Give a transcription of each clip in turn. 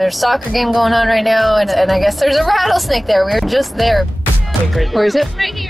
There's a soccer game going on right now, and, and I guess there's a rattlesnake there. We were just there. Where is it? Right here.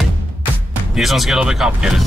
These ones get a little bit complicated.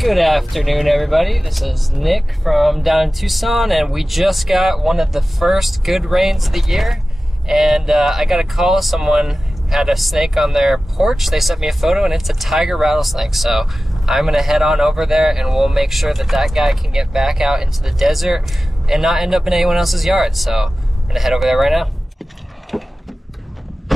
Good afternoon, everybody. This is Nick from down in Tucson, and we just got one of the first good rains of the year. And uh, I got a call. Someone had a snake on their porch. They sent me a photo, and it's a tiger rattlesnake. So I'm gonna head on over there, and we'll make sure that that guy can get back out into the desert and not end up in anyone else's yard. So I'm gonna head over there right now.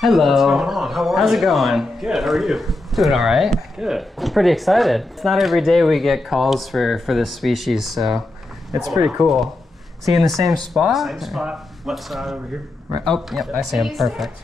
Hello. What's going on? How are How's you? it going? Good. How are you? Doing all right. Good. Pretty excited. It's not every day we get calls for for this species, so it's pretty cool. Is he in the same spot? Same spot. Left side over here. Right. Oh, yep, I see him. Perfect.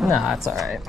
No, it's all right.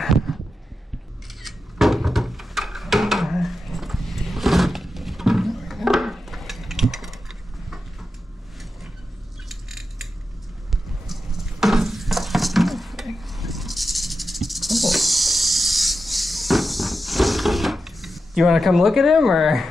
You want to come look at him or?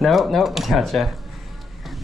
Nope, nope. Gotcha.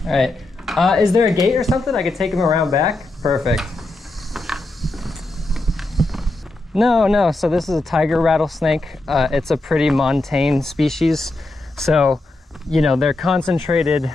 All right. Uh, is there a gate or something? I could take him around back. Perfect. No, no. So this is a tiger rattlesnake. Uh, it's a pretty montane species. So, you know, they're concentrated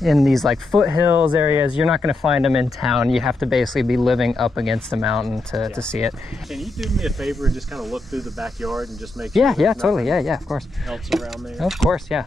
in these like foothills areas. You're not going to find them in town. You have to basically be living up against a mountain to, to see it. Can you do me a favor and just kind of look through the backyard and just make Yeah, sure yeah, there's totally. Yeah, yeah, of course. else around there? Of course, yeah.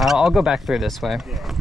I'll, I'll go back through this way. Yeah.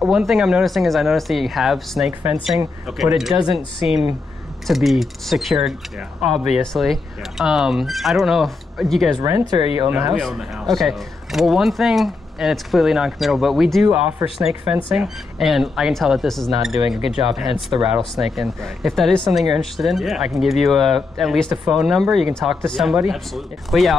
One thing I'm noticing is I noticed that you have snake fencing, Okay, but it good. doesn't seem to be secured. Yeah. Obviously. Yeah. Um, I don't know if you guys rent or you own the house. we own the house, Okay. Well, one thing, and it's clearly non-committal, but we do offer snake fencing, and I can tell that this is not doing a good job. Hence the rattlesnake. And Right. if that is something you're interested in, Yeah. I can give you a at least a phone number. You can talk to somebody. absolutely. But yeah,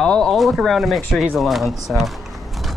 I'll, I'll look around to make sure he's alone. So.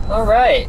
All right.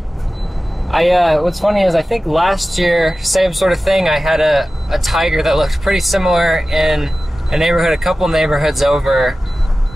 I uh, what's funny is I think last year, same sort of thing. I had a, a tiger that looked pretty similar in a neighborhood, a couple neighborhoods over.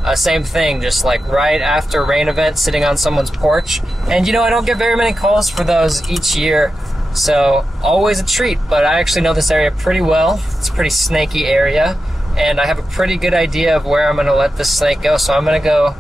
Uh, same thing, just like right after rain event, sitting on someone's porch. And you know, I don't get very many calls for those each year, so always a treat. But I actually know this area pretty well. It's a pretty snaky area, and I have a pretty good idea of where I'm gonna let this snake go. So I'm gonna go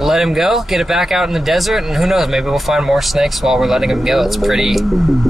let him go, get it back out in the desert, and who knows, maybe we'll find more snakes while we're letting him go. It's pretty,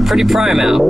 pretty prime out.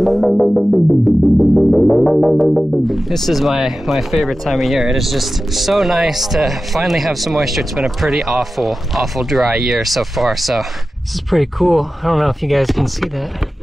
This is my, my favorite time of year. It is just so nice to finally have some moisture. It's been a pretty awful, awful dry year so far, so this is pretty cool. I don't know if you guys can see that.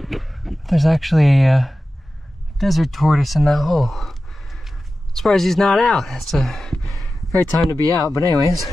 There's actually a uh, desert tortoise in that hole. Surprised he's not out. It's a great time to be out, but anyways,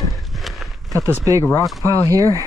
Got this big rock pile here.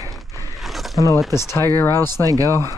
I'm gonna let this tiger rattlesnake go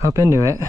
up into it.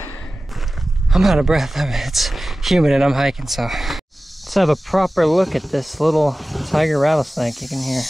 I'm out of breath. I mean, it's humid and I'm hiking, so. Let's have a proper look at this little tiger rattlesnake you can hear.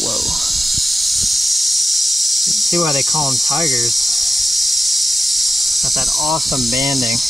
Whoa. You can see why they call them tigers. Got that awesome banding.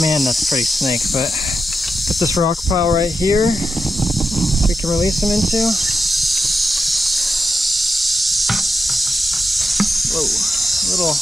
Man, that's pretty snake, but got this rock pile right here we can release him into.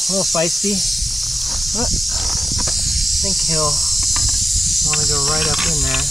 A little, feisty. But I think he'll want to go right up in there.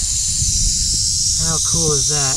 How cool is that?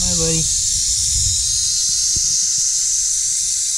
Hi, buddy.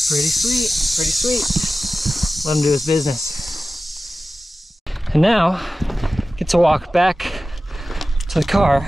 Pretty sweet, pretty sweet. Let him do his business. And now, get to walk back to the car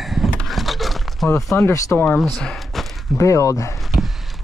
while the thunderstorms build.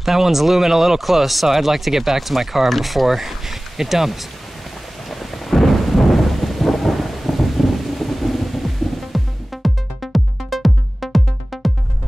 That one's looming a little close, so I'd like to get back to my car before it dumps.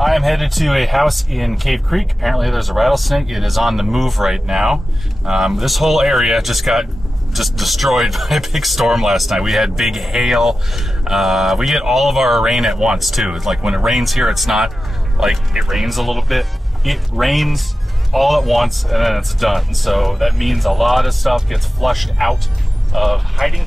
I am headed to a house in Cave Creek. Apparently, there's a rattlesnake. It is on the move right now. Um, this whole area just got just destroyed by a big storm last night. We had big hail. Uh, we get all of our rain at once too. It's like when it rains here, it's not like it rains a little bit. It rains all at once and then it's done. So that means a lot of stuff gets flushed out of hiding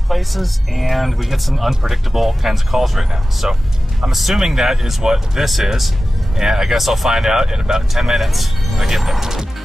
places and we get some unpredictable kinds of calls right now. So I'm assuming that is what this is. And I guess I'll find out in about 10 minutes when I get there.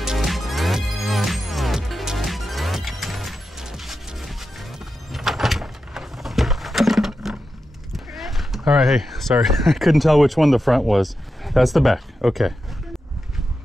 All right, hey, sorry. I couldn't tell which one the front was. That's the back. Okay.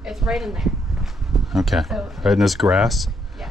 It's right in there. Okay. So- um, Right in this grass. Yes.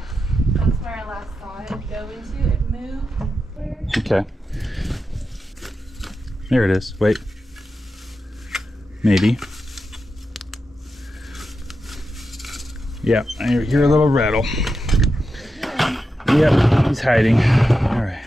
That's where I last saw it go into. It moved. Okay. There it is. Wait. Maybe. Yeah, I hear a little rattle. Yep, he's hiding. All right.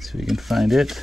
See if we can find it.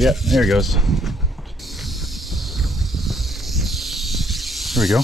Yep, there he goes. There we go.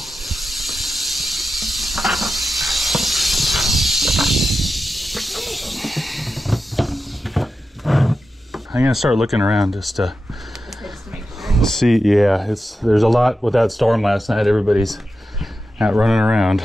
I'm gonna start looking around just to to see. Yeah, it's there's a lot with that storm last night. Everybody's out running around.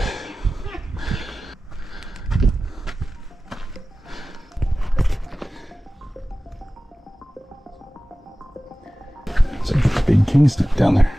A king snake down there.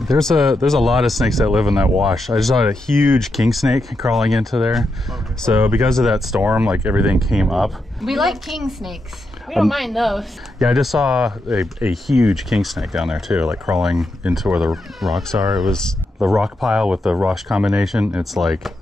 There's a there's a lot of snakes that live in that wash. I just saw a huge king snake crawling into there. So because of that storm, like everything came up. We like king snakes. We don't um, mind those. Yeah, I just saw a, a huge king snake down there too, like crawling into where the rocks are. It was the rock pile with the rock combination. It's like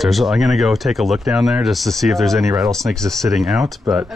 there's. I'm gonna go take a look down there just to see if there's any rattlesnakes just sitting out. But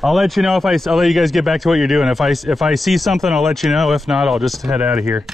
I'll let you know if I. I'll let you guys get back to what you're doing. If I if I see something, I'll let you know. If not, I'll just head out of here.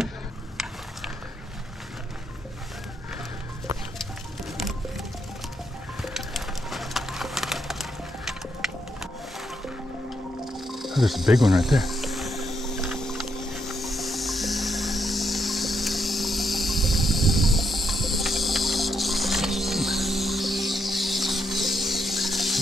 Oh, there's a big one right there.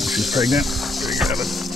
She's pregnant. Here we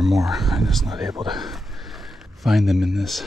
are more. I'm just not able to find them in this.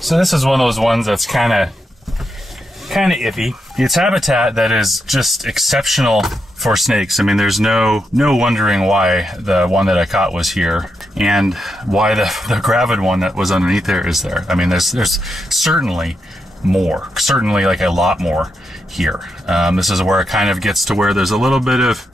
So this is one of those ones that's kind of kind of iffy. It's habitat that is just exceptional for snakes. I mean, there's no no wondering why the one that I caught was here and why the the gravid one that was underneath there is there. I mean, there's there's certainly more, certainly like a lot more here. Um, this is where it kind of gets to where there's a little bit of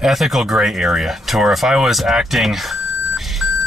ethical gray area to where if I was acting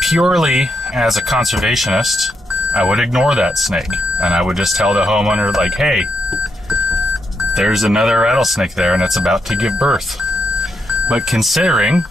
purely as a conservationist, I would ignore that snake and I would just tell the homeowner like, hey, there's another rattlesnake there and it's about to give birth. But considering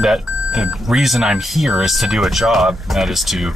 that the reason I'm here is to do a job, that is to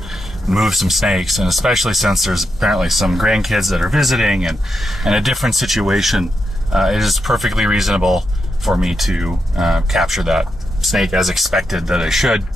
move some snakes, and especially since there's apparently some grandkids that are visiting and, and a different situation, uh, it is perfectly reasonable for me to uh, capture that snake as expected that I should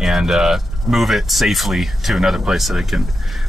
and uh, move it safely to another place that it can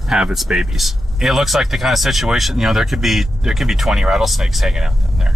have its babies. It looks like the kind of situation, you know, there could be there could be 20 rattlesnakes hanging out down there.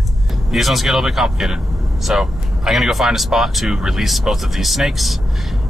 These ones get a little bit complicated. So I'm gonna go find a spot to release both of these snakes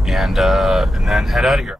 and uh, and then head out of here.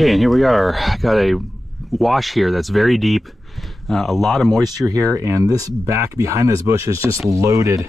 Okay, and here we are. I got a wash here that's very deep. Uh, a lot of moisture here, and this back behind this bush is just loaded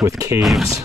with caves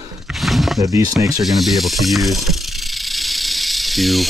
that these snakes are going to be able to use to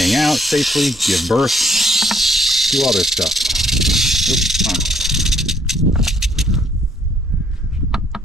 hang out safely, give birth, do all this stuff. Oops.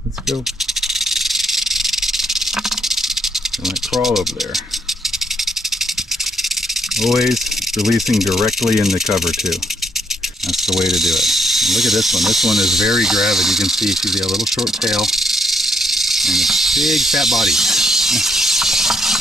Let's go. I might crawl over there. Always releasing directly in the cover too. That's the way to do it. And look at this one. This one is very gravid. You can see she's got a little short tail and a big fat body.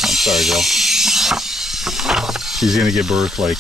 I'm sorry, girl. She's gonna give birth like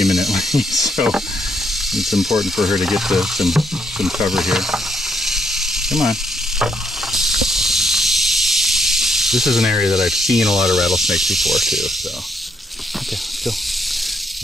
imminently. So It's important for her to get to some some cover here. Come on. This is an area that I've seen a lot of rattlesnakes before too, so. Okay, let's go.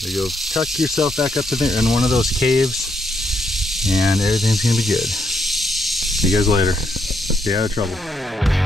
There you go. Tuck yourself back up in there in one of those caves and everything's gonna be good. See you guys later. Stay out of trouble.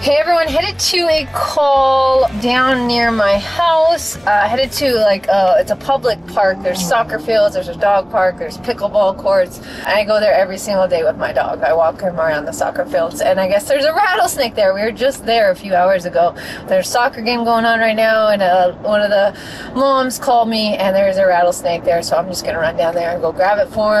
Hey everyone, headed to a call down near my house. Uh, headed to like uh, it's a public park. There's soccer fields, there's a dog park, there's pickleball courts. I go there every single day with my dog. I walk him around the soccer fields, and I guess there's a rattlesnake there. We were just there a few hours ago. There's a soccer game going on right now, and uh, one of the moms called me, and there's a rattlesnake there. So I'm just gonna run down there and go grab it for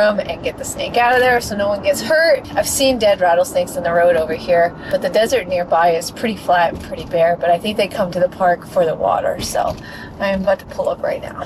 him and get the snake out of there so no one gets hurt. I've seen dead rattlesnakes in the road over here, but the desert nearby is pretty flat and pretty bare, but I think they come to the park for the water. So I'm about to pull up right now.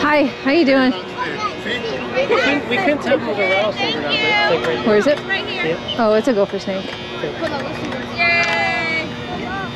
Hi, how you doing? We couldn't tell if it a rattlesnake or not, like right Where is it? Right here. Oh, it's a gopher snake. Yay!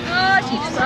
Oh, she's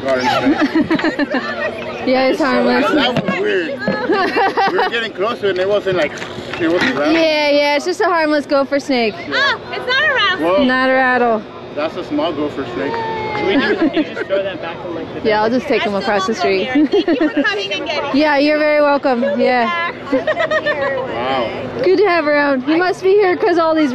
It's harmless. yeah, it's harmless. That was weird. we were getting closer and it wasn't like, it wasn't round. Yeah, yeah, it's just a harmless gopher snake. Oh, it's not a rattle. Whoa, Not a rattle. that's a small gopher snake. Can we just, can you just throw that back on like the Yeah, I'll just take him I still across the street. Thank you for coming and getting yeah, you're very welcome. Yeah, Wow. good to have around. He must be here because all these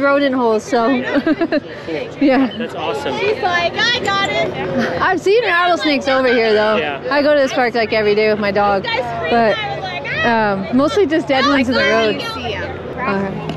rodent holes. So, yeah, That's awesome. He's like, I got it. I've seen rattlesnakes over here though. Yeah. I go to this park like every day with my dog, but I was like, ah. um, mostly just dead ones in the road. You see him. All right.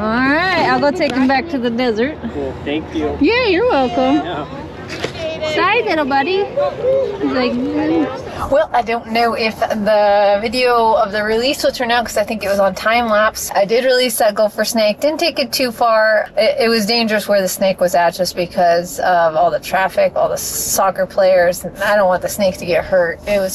All right, I'll go take him back to the desert. Cool. Thank you. Yeah, you're welcome. Yeah. Sorry, little buddy. He's like, "Mm." Well, I don't know if the video of the release will turn out because I think it was on time lapse. I did release that gopher snake. Didn't take it too far. It, it was dangerous where the snake was at just because of all the traffic, all the soccer players. I don't want the snake to get hurt. It was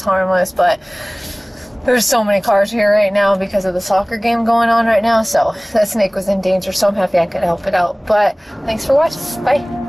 harmless, but there's so many cars here right now because of the soccer game going on right now. So that snake was in danger. So I'm happy I could help it out. But thanks for watching. Bye.